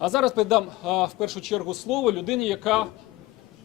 А зараз передам а, в першу чергу слово людині, яка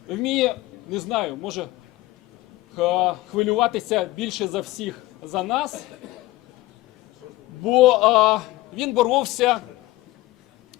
вміє, не знаю, може а, хвилюватися більше за всіх за нас, бо а, він боровся,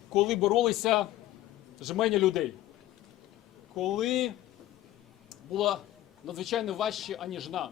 коли боролися жмені людей, коли було надзвичайно важче, аніж нам.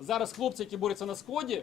Зараз хлопці, які борються на сході,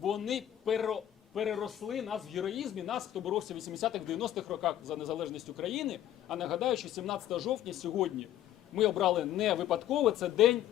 вони перо- переросли нас в героїзмі, нас, хто боровся в 80-х, 90-х роках за незалежність України. А нагадаю, що 17 жовтня сьогодні ми обрали не випадково, це день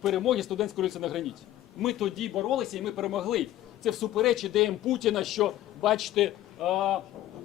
перемоги студентської революції на граніті. Ми тоді боролися і ми перемогли. Це всупереч ідеям Путіна, що бачите,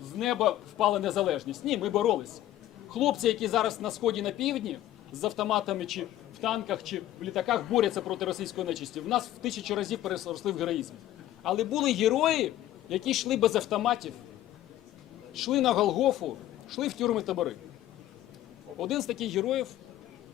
з неба впала незалежність. Ні, ми боролися. Хлопці, які зараз на сході на півдні з автоматами чи в танках чи в літаках борються проти російської нечисті, в нас в тисячі разів переросли в героїзм. Але були герої, які йшли без автоматів, йшли на Голгофу, йшли в тюрми табори. Один з таких героїв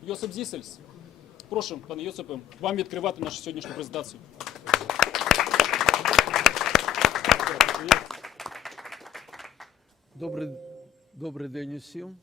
Йосип Зісельс. Прошу, пане Йосипе, вам відкривати нашу сьогоднішню презентацію. Добрий, добрий день усім.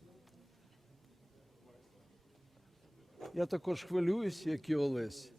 Я також хвилююсь, як і Олесь,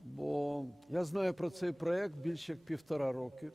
бо я знаю про цей проект більше як півтора роки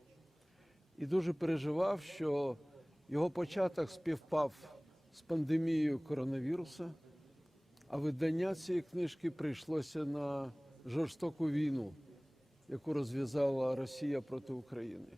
і дуже переживав, що його початок співпав з пандемією коронавіруса, а видання цієї книжки прийшлося на жорстоку війну, яку розв'язала Росія проти України.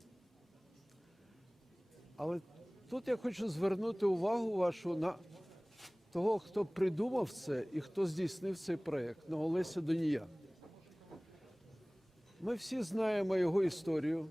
Але тут я хочу звернути увагу вашу на того, хто придумав це і хто здійснив цей проєкт, на Олеся Донія. Ми всі знаємо його історію,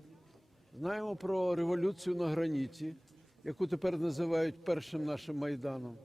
знаємо про революцію на граніті, яку тепер називають першим нашим майданом.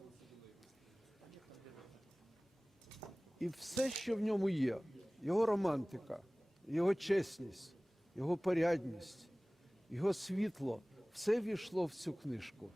І все, що в ньому є, його романтика, його чесність, його порядність, його світло, все війшло в цю книжку.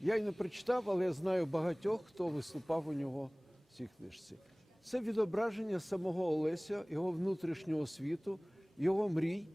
Я й не прочитав, але я знаю багатьох, хто виступав у нього в цій книжці. Це відображення самого Олеся, його внутрішнього світу, його мрій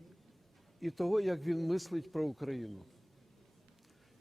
і того, як він мислить про Україну.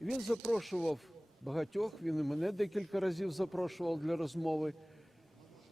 Він запрошував багатьох, він і мене декілька разів запрошував для розмови.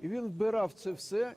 І він вбирав це все,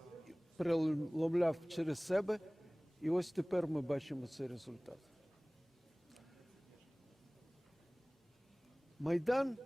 переломляв через себе, і ось тепер ми бачимо цей результат. Майдан,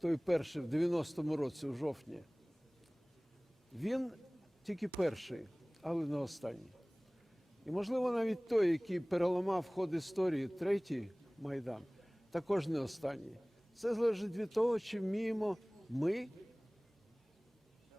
той перший в 90-му році, у жовтні, він тільки перший, але не останній. І, можливо, навіть той, який переламав ход історії, третій Майдан, також не останній. Це залежить від того, чи вміємо ми,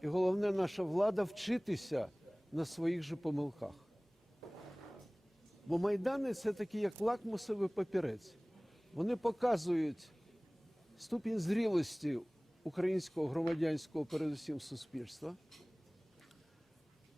і головне, наша влада вчитися на своїх же помилках. Бо майдани це такі, як лакмусовий папірець. Вони показують ступінь зрілості українського громадянського, передусім суспільства.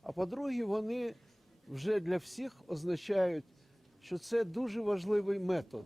А по-друге, вони вже для всіх означають, що це дуже важливий метод,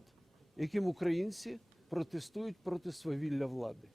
яким українці протестують проти свавілля влади.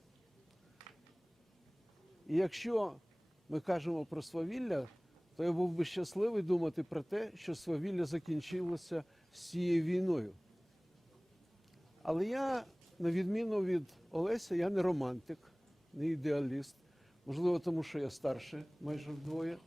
І якщо ми кажемо про свавілля, то я був би щасливий думати про те, що свавілля закінчилося з цією війною. Але я, на відміну від Олеся, я не романтик, не ідеаліст. Можливо, тому що я старший майже вдвоє.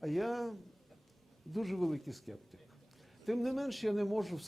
А я дуже великий скептик. Тим не менш, я не можу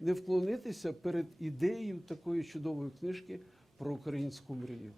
не вклонитися перед ідеєю такої чудової книжки про українську мрію.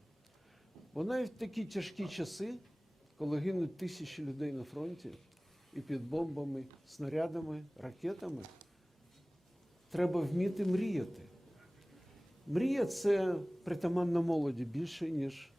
Бо навіть в такі тяжкі часи, коли гинуть тисячі людей на фронті і під бомбами, снарядами, ракетами, треба вміти мріяти. Мрія це притаманна молоді більше, ніж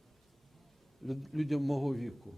людям мого віку.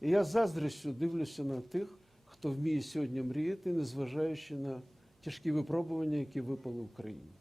І я заздрістю дивлюся на тих, хто вміє сьогодні мріяти, незважаючи на тяжкі випробування, які випали Україні.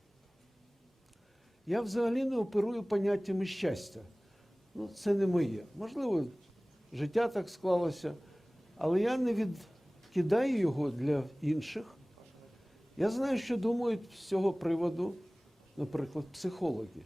Я взагалі не оперую поняттями щастя. Ну, це не моє. Можливо, життя так склалося, але я не відкидаю його для інших. Я знаю, що думають з цього приводу, наприклад, психологи.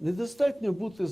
Недостатньо бути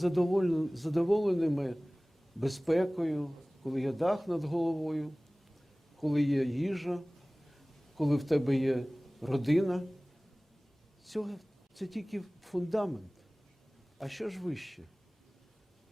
задоволеними безпекою, коли є дах над головою, коли є їжа, коли в тебе є родина. Цього, це тільки фундамент. А що ж вище?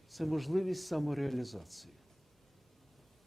Це можливість самореалізації.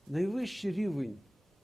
Найвищий рівень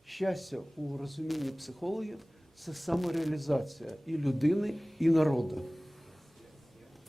щастя у розумінні психологів це самореалізація і людини, і народу.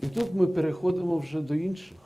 І тут ми переходимо вже до інших.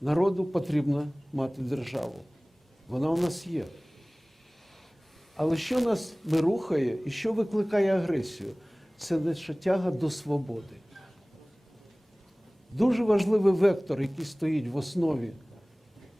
Народу потрібно мати державу. Вона у нас є. Але що нас не рухає і що викликає агресію? Це наша тяга до свободи. Дуже важливий вектор, який стоїть в основі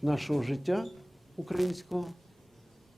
нашого життя українського,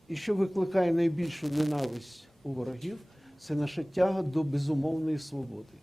і що викликає найбільшу ненависть у ворогів, це наша тяга до безумовної свободи.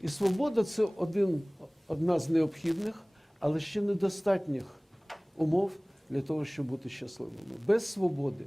І свобода це один, одна з необхідних, але ще недостатніх умов для того, щоб бути щасливими. Без свободи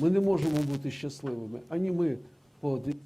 ми не можемо бути щасливими ані ми поодинці,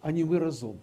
ані ми разом.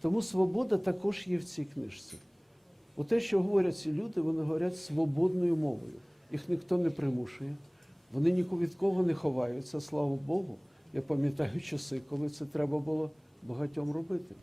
Тому свобода також є в цій книжці. У те, що говорять ці люди, вони говорять свободною мовою. Їх ніхто не примушує, вони ні від кого не ховаються, слава Богу. Я пам'ятаю часи, коли це треба було багатьом робити.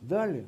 Далі.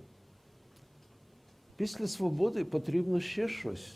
Після свободи потрібно ще щось.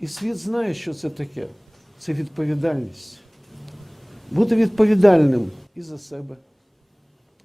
І світ знає, що це таке. Це відповідальність. Бути відповідальним і за себе,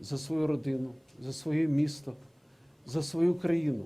за свою родину, за своє місто, за свою країну.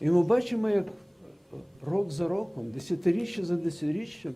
І ми бачимо, як рок за роком, десятиріччя за десятиріччям,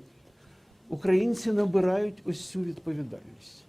українці набирають ось цю відповідальність.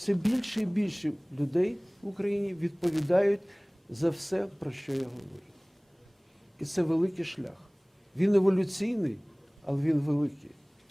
Все більше і більше людей в Україні відповідають за все, про що я говорю. І це великий шлях. Він еволюційний, але він великий.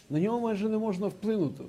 На нього майже не можна вплинути.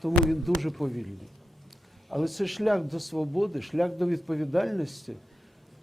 Тому він дуже повільний. Але це шлях до свободи, шлях до відповідальності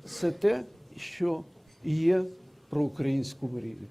це те, що є про українську мрію.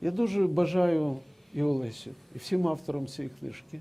Я дуже бажаю і Олесю, і всім авторам цієї книжки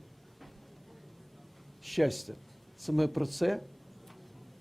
щастя. Саме про це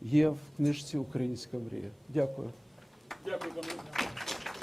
є в книжці Українська мрія. Дякую. Дякую, пане.